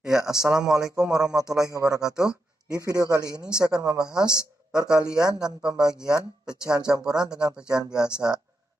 Ya, Assalamualaikum warahmatullahi wabarakatuh. Di video kali ini saya akan membahas perkalian dan pembagian pecahan campuran dengan pecahan biasa.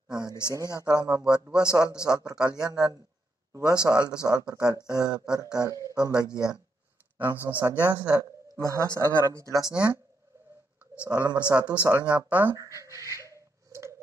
Nah, di sini saya telah membuat dua soal soal perkalian dan dua soal soal perkal, eh, perkal, pembagian. Langsung saja saya bahas agar lebih jelasnya. Soal nomor satu, soalnya apa?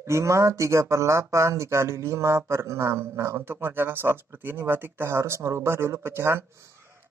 5 3 per 8 dikali 5 per 6. Nah, untuk mengerjakan soal seperti ini berarti kita harus merubah dulu pecahan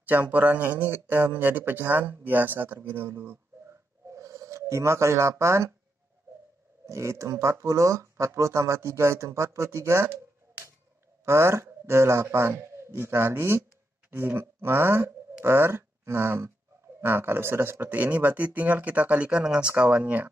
campurannya ini e, menjadi pecahan biasa terlebih dahulu. 5 kali 8 yaitu 40, 40 tambah 3 itu 43 per 8 dikali 5 per 6. Nah, kalau sudah seperti ini berarti tinggal kita kalikan dengan sekawannya.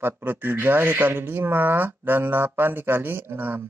43 dikali 5 dan 8 dikali 6.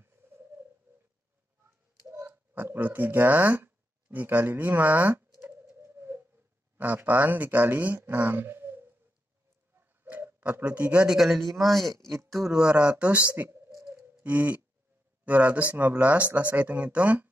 43 dikali 5 8 dikali 6 43 dikali 5 yaitu 200 di, di 215 setelah saya hitung-hitung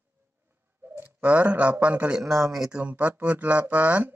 per 8 kali 6 yaitu 48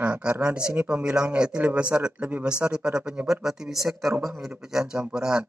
Nah, karena di sini pembilangnya itu lebih besar lebih besar daripada penyebut berarti bisa kita rubah menjadi pecahan campuran.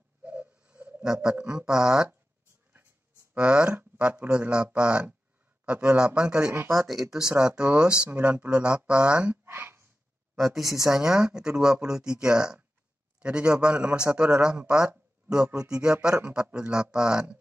Dapat 4 per 48. 48 kali 4 yaitu 198. Berarti sisanya itu 23. Jadi jawaban nomor 1 adalah 4, 23 per 48.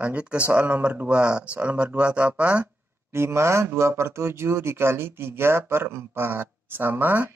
Lanjut ke soal nomor 2. Soal nomor 2 itu apa? 5, 2 per 7 dikali 3 per 4. Sama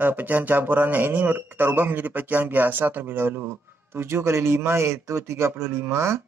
eh, pecahan campurannya ini kita rubah menjadi pecahan biasa terlebih dahulu. 7 kali 5 yaitu 35.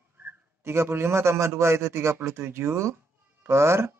35 tambah 2 itu 37 per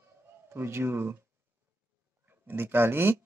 7 dikali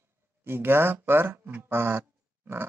3 per 4 nah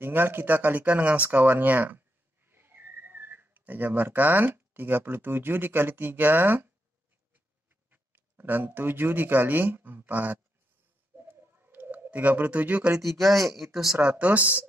tinggal kita kalikan dengan sekawannya. Kita jabarkan 37 dikali 3 dan 7 dikali 4 37 kali 3 yaitu 111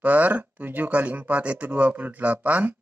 per 7 kali 4 itu 28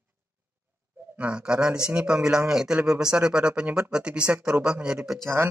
Nah, karena di sini pembilangnya itu lebih besar daripada penyebut, berarti bisa kita rubah menjadi pecahan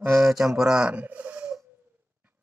e, campuran.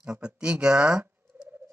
Dapat 3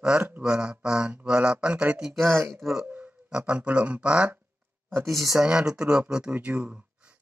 per 28. 28 kali 3 itu 84, berarti sisanya itu 27.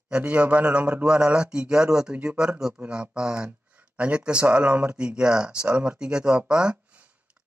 Jadi jawaban nomor 2 adalah 3, 27 per 28. Lanjut ke soal nomor 3. Soal nomor 3 itu apa?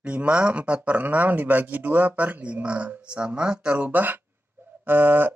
5, 4 per 6 dibagi 2 per 5. Sama, kita rubah eh,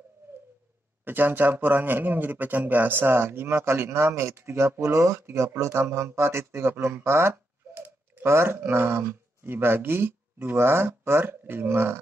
Pecahan campurannya ini menjadi pecahan biasa. 5 kali 6 yaitu 30. 30 tambah 4 itu 34 per 6. Dibagi 2 per 5.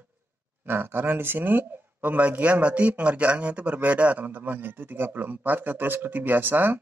Nah, karena di sini pembagian berarti pengerjaannya itu berbeda teman-teman. Yaitu 34 kita tulis seperti biasa.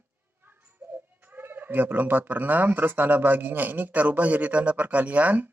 34 per 6. Terus tanda baginya ini kita rubah jadi tanda perkalian.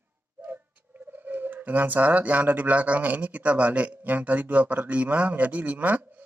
Dengan syarat yang ada di belakangnya ini kita balik. Yang tadi 2 per 5 menjadi 5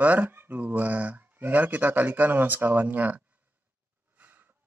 per 2. Tinggal kita kalikan dengan sekawannya.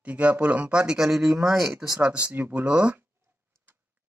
34 dikali 5 yaitu 170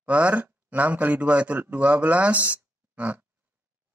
per 6 kali 2 itu 12. Nah,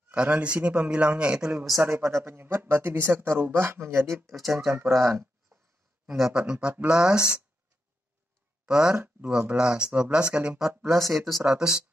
karena di sini pembilangnya itu lebih besar daripada penyebut, berarti bisa kita rubah menjadi pecahan campuran. Mendapat 14 per 12. 12 kali 14 yaitu 168,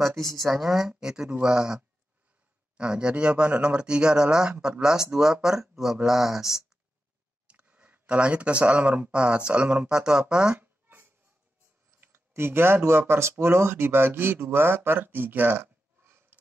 berarti sisanya itu 2. Nah, jadi jawaban nomor 3 adalah 14 2 per 12. Kita lanjut ke soal nomor 4. Soal nomor 4 itu apa? 3 2 per 10 dibagi 2 per 3.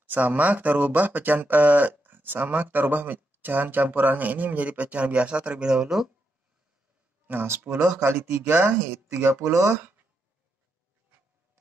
Sama kita rubah pecahan eh, sama kita rubah pecahan campurannya ini menjadi pecahan biasa terlebih dahulu. Nah, 10 kali 3 itu 30.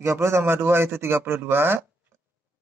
30 tambah 2 itu 32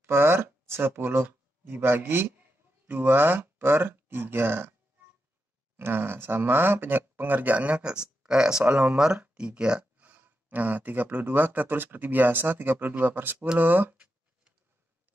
per 10 dibagi 2 per 3. Nah, sama pengerjaannya kayak soal nomor 3. Nah, 32 kita tulis seperti biasa, 32 per 10.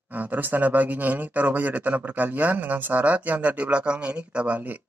Nah, terus tanda baginya ini kita rubah jadi tanda perkalian dengan syarat yang ada di belakangnya ini kita balik.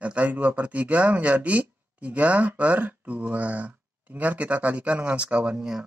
Yang tadi 2 per 3 menjadi 3 per 2. Tinggal kita kalikan dengan sekawannya.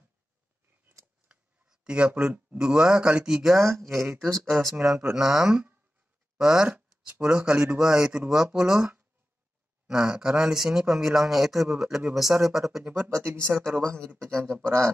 32 kali 3 yaitu eh, 96 per 10 kali 2 yaitu 20 Nah, karena di sini pembilangnya itu lebih, lebih besar daripada penyebut, berarti bisa terubah menjadi pecahan campuran.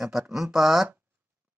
Dapat 4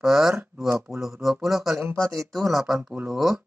per 20. 20 kali 4 itu 80.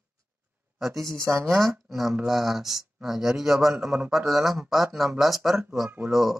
Berarti sisanya 16. Nah, jadi jawaban nomor 4 adalah 4 16 per 20.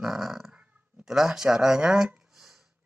Nah, itulah caranya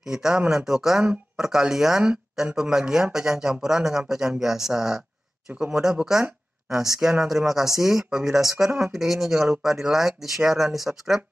kita menentukan perkalian dan pembagian pecahan campuran dengan pecahan biasa. Cukup mudah bukan? Nah, sekian dan terima kasih. Apabila suka dengan video ini, jangan lupa di like, di share, dan di subscribe.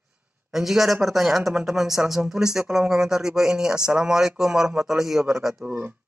Dan jika ada pertanyaan teman-teman bisa langsung tulis di kolom komentar di bawah ini. Assalamualaikum warahmatullahi wabarakatuh.